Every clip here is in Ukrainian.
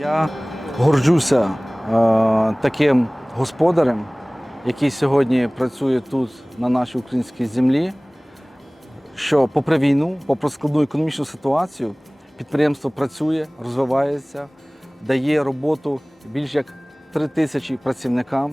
Я горджуся е, таким господарем, який сьогодні працює тут, на нашій українській землі. Що попри війну, попри складну економічну ситуацію, підприємство працює, розвивається, дає роботу більш як три тисячі працівникам,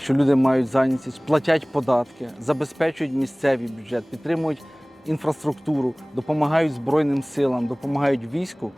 що люди мають зайнятість, платять податки, забезпечують місцевий бюджет, підтримують інфраструктуру, допомагають Збройним силам, допомагають війську.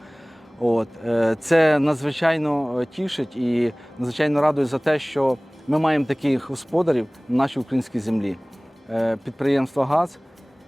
От, е, це надзвичайно е, тішить і надзвичайно радує за те, що ми маємо таких господарів на нашій українській землі. Е, Підприємства ГАЗ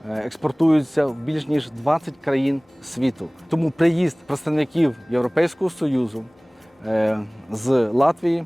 експортуються в більш ніж 20 країн світу. Тому приїзд представників Європейського Союзу з Латвії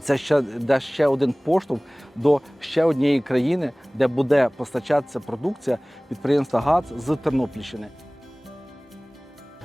це ще дасть ще один поштовх до ще однієї країни, де буде постачатися продукція підприємства ГАЗ з Тернопільщини.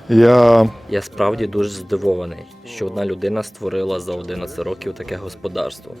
Я Я справді дуже здивований, що одна людина створила за 11 років таке господарство.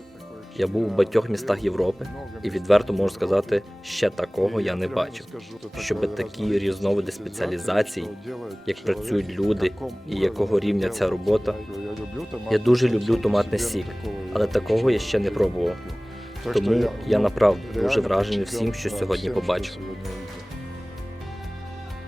Я був у багатьох містах Європи і відверто можу сказати, ще такого я не бачив. Щоб такі різновиди спеціалізацій, як працюють люди і якого рівня ця робота. Я дуже люблю томатний сік, але такого я ще не пробував. Тому я направду дуже вражений всім, що сьогодні побачив.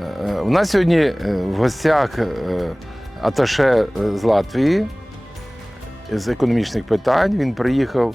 Е, У нас сьогодні е, в гостях е, аташе з Латвії з економічних питань. Він приїхав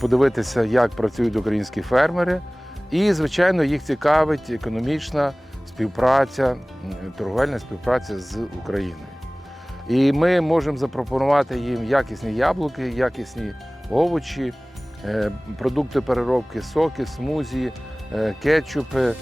подивитися, як працюють українські фермери. І, звичайно, їх цікавить економічна співпраця, торговельна співпраця з Україною. І ми можемо запропонувати їм якісні яблуки, якісні овочі, продукти переробки, соки, смузі, кетчупи,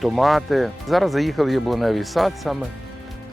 томати. Зараз заїхали яблуневий сад саме.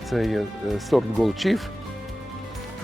Це є е, сорт.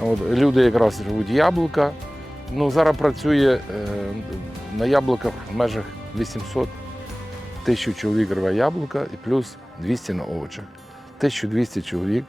От, люди якраз живуть яблука. Ну, зараз працює е, на яблуках в межах 800 тисяч чоловік рве яблука і плюс 200 на овочах. 1200 чоловік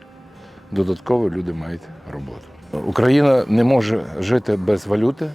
додатково люди мають роботу. Україна не може жити без валюти.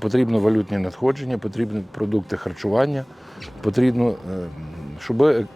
Потрібно валютні надходження, потрібні продукти харчування, потрібно, е, щоб е,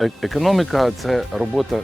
е, економіка це робота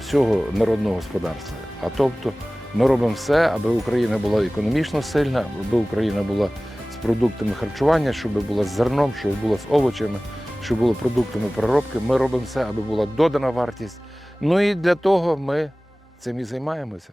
всього народного господарства. А тобто ми робимо все, аби Україна була економічно сильна, аби Україна була з продуктами харчування, щоб була з зерном, щоб була з овочами, щоб була продуктами переробки. Ми робимо все, аби була додана вартість. Ну і для того ми цим і займаємося.